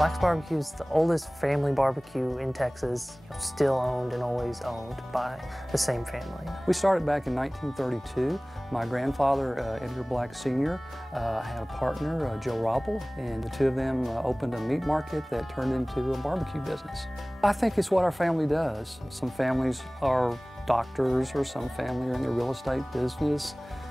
Barbecue is the oldest family barbecue in Texas, still owned and always owned by the same family. We started back in 1932. My grandfather, uh, Edgar Black Sr., uh, had a partner, uh, Joe Roppel, and the two of them uh, opened a meat market that turned into a barbecue business. I think it's what our family does. Some families are doctors or some family are in the real estate business.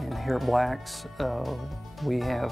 And here at Black's, uh, we have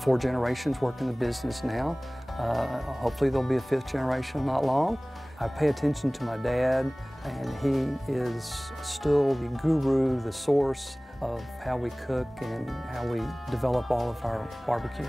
four generations working the business now. Uh, hopefully there'll be a fifth generation not long. I pay attention to my dad and he is still the guru, the source of how we cook and how we develop all of our barbecue.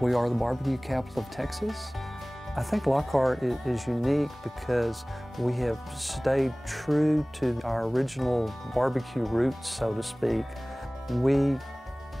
We are the barbecue capital of Texas. I think Lockhart is unique because we have stayed true to our original barbecue roots, so to speak. We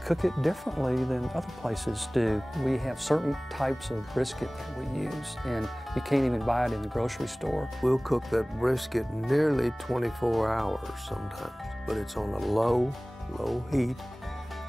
cook it differently than other places do. We have certain types of brisket that we use, and you can't even buy it in the grocery store. We'll cook that brisket nearly 24 hours sometimes, but it's on a low, low heat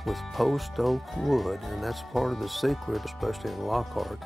with post oak wood, and that's part of the secret, especially in Lockhart.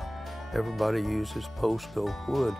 Everybody uses post oak wood.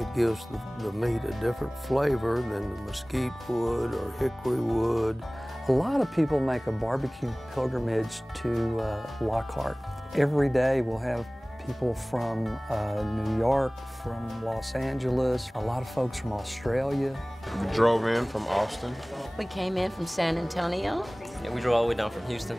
It gives the, the meat a different flavor than the mesquite wood or hickory wood. A lot of people make a barbecue pilgrimage to uh, Lockhart. Every day we'll have people from uh, New York, from Los Angeles, a lot of folks from Australia. We drove in from Austin. We came in from San Antonio. Yeah, we drove all the way down from Houston.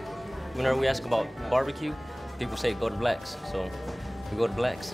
Whenever we ask about barbecue, people say go to Black's, so we go to Black's.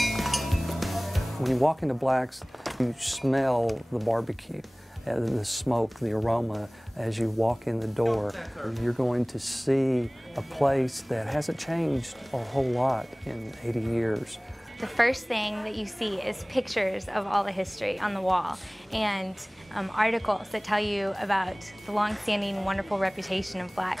Walk into Black's, you smell the barbecue, uh, the smoke, the aroma as you walk in the door. You're going to see a place that hasn't changed a whole lot in 80 years. The first thing that you see is pictures of all the history on the wall and um, articles that tell you about the long-standing wonderful reputation of Black.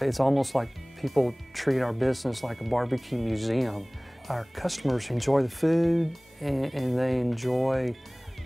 It's almost like people treat our business like a barbecue museum. Our customers enjoy the food, and, and they enjoy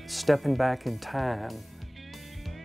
stepping back in time.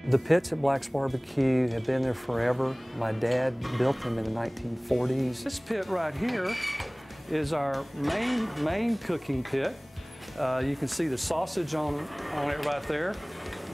The pits at Black's Barbecue have been there forever. My dad built them in the 1940s. This pit right here is our main, main cooking pit. Uh, you can see the sausage on, on it right there.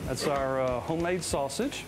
That's our uh, homemade sausage.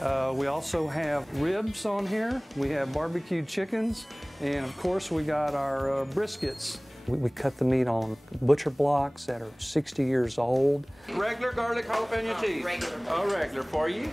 Uh, we also have ribs on here. We have barbecued chickens. And of course, we got our uh, briskets. We, we, cut the meat on butcher blocks that are 60 years old. Regular garlic jalapeno oh, cheese? Regular. Oh, regular for you.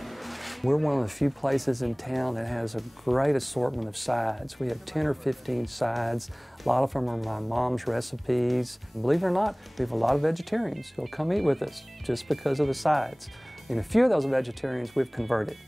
We're one of the few places in town that has a great assortment of sides. We have 10 or 15 sides. A lot of them are my mom's recipes. And believe it or not, we have a lot of vegetarians who'll come eat with us just because of the sides. And a few of those vegetarians we've converted,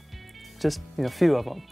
just you know, a few of them.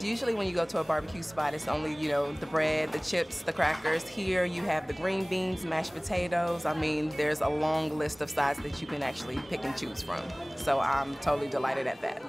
Usually when you go to a barbecue spot, it's only, you know, the bread, the chips, the crackers. Here you have the green beans, mashed potatoes. I mean, there's a long list of sides that you can actually pick and choose from. So I'm totally delighted at that.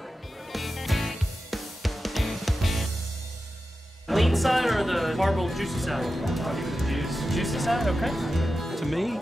Lean side or the marbled juicy side? Juice, juicy side, okay. To me,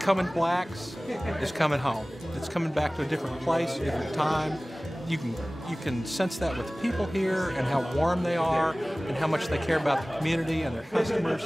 coming Black's is coming home. It's coming back to a different place, different time you can you can sense that with the people here and how warm they are and how much they care about the community and their customers.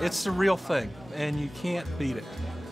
It's the real thing, and you can't beat it.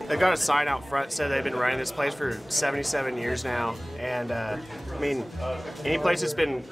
They've got a sign out front said they've been running this place for 77 years now, and uh, I mean, any place that's been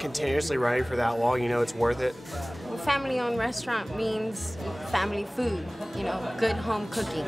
continuously running for that long, you know it's worth it. A Family-owned restaurant means family food, you know, good home cooking,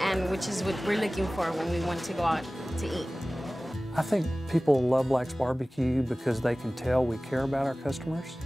and which is what we're looking for when we want to go out to eat. I think people love Black's Barbecue because they can tell we care about our customers.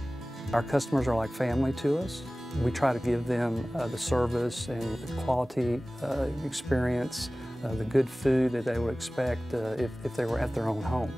Our customers are like family to us. We try to give them uh, the service and the quality uh, experience, uh, the good food that they would expect uh, if, if they were at their own home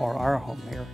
or our home here.